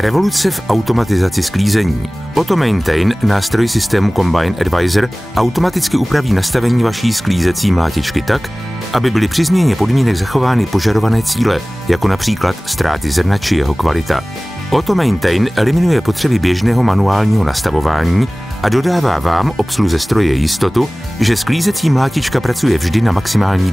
Revoluce v automatizaci sklízení. Auto Maintain, nástroj systému Combine Advisor, automaticky upraví nastavení vaší sklízecí mlátičky tak, aby byly při změně podmínek zachovány požadované cíle, jako například ztráty zrna či jeho kvalita. Auto Maintain eliminuje potřeby běžného manuálního nastavování a dodává vám, obsluze stroje, jistotu, že sklízecí mlátička pracuje vždy na maximální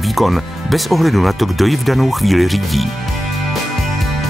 výkon, bez ohledu na to, kdo ji v danou chvíli řídí.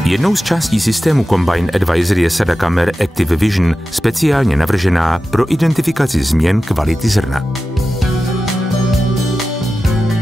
Jednou z částí systému Combine Advisor je sada kamer Active Vision, speciálně navržená pro identifikaci změn kvality zrna.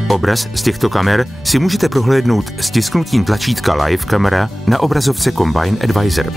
Obraz z těchto kamer si můžete prohlédnout stisknutím tlačítka Live kamera na obrazovce Combine Advisor.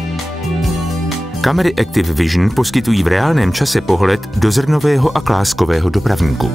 Kamery Active Vision poskytují v reálném čase pohled do zrnového a kláskového dopravníku.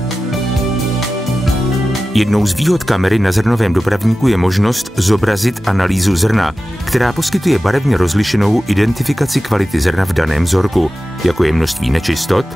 Jednou z výhod kamery na zrnovém dopravníku je možnost zobrazit analýzu zrna, která poskytuje barevně rozlišenou identifikaci kvality zrna v daném vzorku, jako je množství nečistot,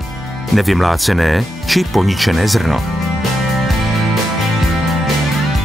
nevymlácené či poničené zrno.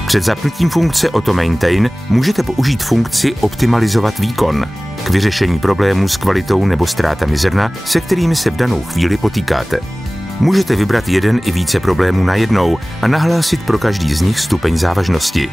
Před zapnutím funkce Auto Maintain můžete použít funkci Optimalizovat výkon k vyřešení problémů s kvalitou nebo ztrátami zrna, se kterými se v danou chvíli potýkáte. Můžete vybrat jeden i více problémů na jednou a nahlásit pro každý z nich stupeň závažnosti.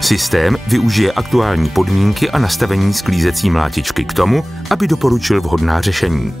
Systém využije aktuální podmínky a nastavení sklízecí mlátičky k tomu, aby doporučil vhodná řešení.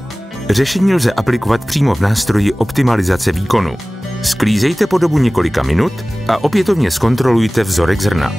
Řešení lze aplikovat přímo v nástroji optimalizace výkonu. Sklízejte po dobu několika minut a opětovně zkontrolujte vzorek zrna.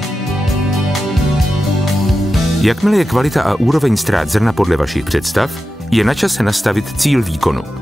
Jakmile je kvalita a úroveň ztrát zrna podle vašich představ, je na čase nastavit cíl výkonu.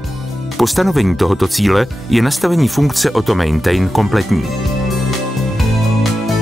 Po stanovení tohoto cíle je nastavení funkce Auto Maintain kompletní.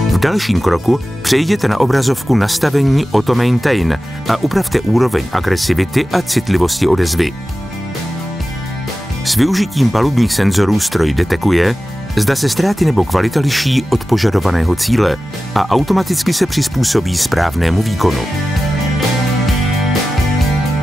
V dalším kroku přejděte na obrazovku nastavení Auto Maintain a upravte úroveň agresivity a citlivosti odezvy. S využitím palubních senzorů stroj detekuje, zda se ztráty nebo kvalita liší od požadovaného cíle a automaticky se přizpůsobí správnému výkonu.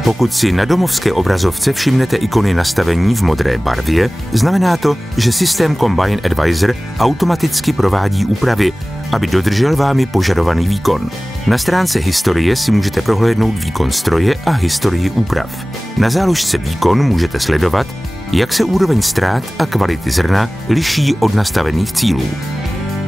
Pokud si na domovské obrazovce všimnete ikony nastavení v modré barvě, znamená to, že systém Combine Advisor automaticky provádí úpravy, aby dodržel vámi požadovaný výkon. Na stránce historie si můžete prohlédnout výkon stroje a historii úprav. Na záložce výkon můžete sledovat, jak se úroveň ztrát a kvality zrna liší od nastavených cílů.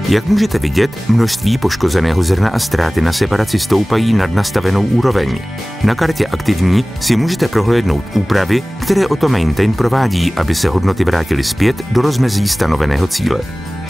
Jak můžete vidět, množství poškozeného zrna a ztráty na separaci stoupají nad nastavenou úroveň. Na kartě aktivní si můžete prohlédnout úpravy, které Auto Maintain provádí, aby se hodnoty vrátily zpět do rozmezí stanoveného cíle.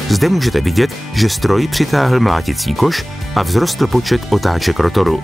Zde můžete vidět, že stroj přitáhl mláticí koš a vzrostl počet otáček rotoru.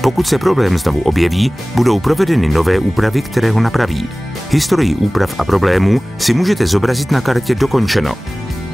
Pokud se problém znovu objeví, budou provedeny nové úpravy, které ho napraví. Historii úprav a problémů si můžete zobrazit na kartě Dokončeno.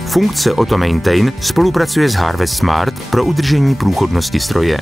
Funkce Auto Maintain spolupracuje s Harvest Smart pro udržení průchodnosti stroje.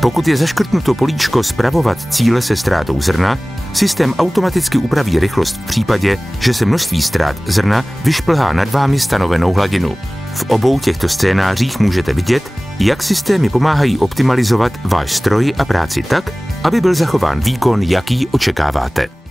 Pokud je zaškrtnuto políčko Spravovat cíle se ztrátou zrna, systém automaticky upraví rychlost v případě, že se množství ztrát zrna vyšplhá nad vámi stanovenou hladinu. V obou těchto scénářích můžete vidět, jak systémy pomáhají optimalizovat váš stroj a práci tak, aby byl zachován výkon, jaký očekáváte.